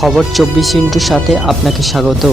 খবর চব্বিশ ইন্টুর সাথে আপনাকে স্বাগত।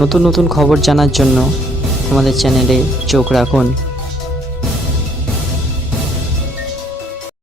নতুন নতুন খবর জানার জন্য আমাদের চ্যানেলে চোখ রাখুন।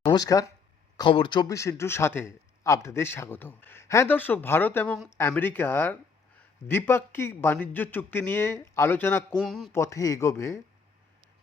নমস্কার, খবর চব্বিশ ইন্টুর সাথে আপনাদের স্বাগত। হ্যাঁ দর্শক, ভারত এবং আমেরিকার দ্বিপাক্ষিক বাণিজ্য চুক্তি নিয়ে আলোচনা কোন পথে এগোবে?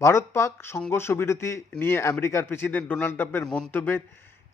ভারত পাক সংঘর্ষ বিরতি নিয়ে আমেরিকার প্রেসিডেন্ট ডোনাল্ড ট্রাম্পের মন্তব্যের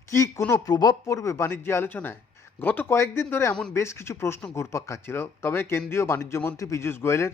কি কোনো প্রভাব পড়বে বাণিজ্য আলোচনায়? গত কয়েকদিন ধরে এমন বেশ কিছু প্রশ্ন ঘুরপাক খাচ্ছিল। তবে কেন্দ্রীয় বাণিজ্যমন্ত্রী পীযূষ গোয়েলের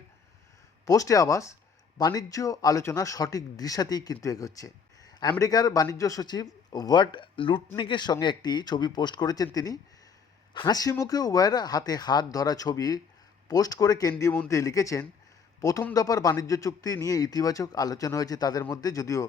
পোস্টে আবাস, বাণিজ্য আলোচনা সঠিক দিশাতেই কিন্তু এগোচ্ছে। আমেরিকার বাণিজ্য সচিব ওয়ার্ড লুটনিকের সঙ্গে একটি ছবি পোস্ট করেছেন তিনি। হাসি মুখে উভয়ের হাতে হাত ধরা ছবি পোস্ট করে কেন্দ্রীয় মন্ত্রী লিখেছেন, প্রথম দফার বাণিজ্য চুক্তি নিয়ে ইতিবাচক আলোচনা হয়েছে তাদের মধ্যে, যদিও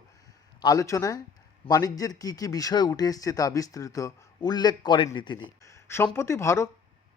আলোচনায় বাণিজ্যের কী কী বিষয় উঠে এসছে তা বিস্তৃত উল্লেখ করেননি তিনি। সম্প্রতি ভারত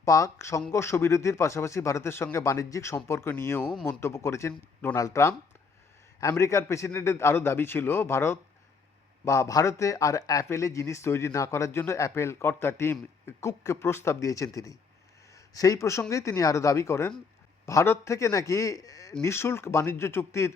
পাক সংঘর্ষ বিরোধীর পাশাপাশি ভারতের সঙ্গে বাণিজ্যিক সম্পর্ক নিয়েও মন্তব্য করেছেন ডোনাল্ড ট্রাম্প। আমেরিকার প্রেসিডেন্টের আরও দাবি ছিল, ভারত বা ভারতে আর অ্যাপেলে জিনিস তৈরি না করার জন্য অ্যাপেল কর্তা টিম কুককে প্রস্তাব দিয়েছেন তিনি। সেই প্রসঙ্গেই তিনি আরও দাবি করেন, ভারত থেকে নাকি নিঃশুল্ক বাণিজ্য চুক্তির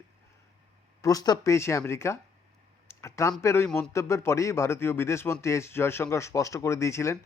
প্রস্তাব পেয়েছে আমেরিকা। ট্রাম্পের ওই মন্তব্যের পরেই ভারতীয় বিদেশমন্ত্রী এস জয়শঙ্কর স্পষ্ট করে দিয়েছিলেন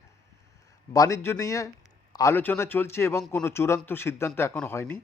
বাণিজ্য নিয়ে আলোচনা চলছে এবং কোনো চূড়ান্ত সিদ্ধান্ত এখনও হয়নি।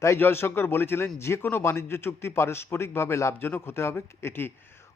তাই জয়শঙ্কর বলেছিলেন, যে কোনো বাণিজ্য চুক্তি পারস্পরিকভাবে লাভজনক হতে হবে, এটি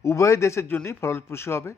উভয় দেশের জন্যই ফলপ্রসূ হবে।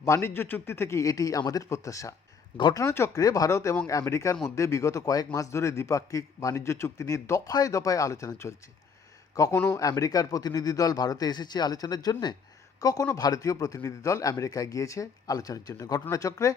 বাণিজ্য চুক্তি থেকে এটি আমাদের প্রত্যাশা। ঘটনাচক্রে ভারত এবং আমেরিকার মধ্যে বিগত কয়েক মাস ধরে দ্বিপাক্ষিক বাণিজ্য চুক্তি নিয়ে দফায় দফায় আলোচনা চলছে। কখনো আমেরিকার প্রতিনিধি দল ভারতে এসেছে আলোচনার জন্যে, কখনো ভারতীয় প্রতিনিধি দল আমেরিকায় গিয়েছে আলোচনার জন্য। ঘটনাচক্রে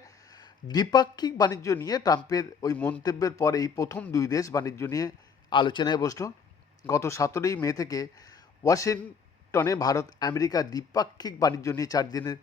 দ্বিপাক্ষিক বাণিজ্য নিয়ে ট্রাম্পের ওই মন্তব্যের পর এই প্রথম দুই দেশ বাণিজ্য নিয়ে আলোচনায় বসল। গত সতেরোই মে থেকে ওয়াশিংটনে ভারত আমেরিকা দ্বিপাক্ষিক বাণিজ্য নিয়ে চার দিনের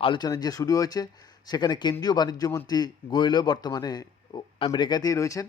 আলোচনা যে শুরু হয়েছে, সেখানে কেন্দ্রীয় বাণিজ্যমন্ত্রী গোয়েলও বর্তমানে আমেরিকাতেই রয়েছেন।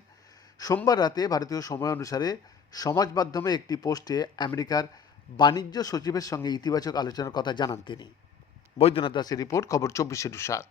সোমবার রাতে ভারতীয় সময় অনুসারে সমাজ মাধ্যমে একটি পোস্টে আমেরিকার বাণিজ্য সচিবের সঙ্গে ইতিবাচক আলোচনার কথা জানান তিনি। বৈদ্যনাথ দাসের রিপোর্ট, খবর চব্বিশে সাত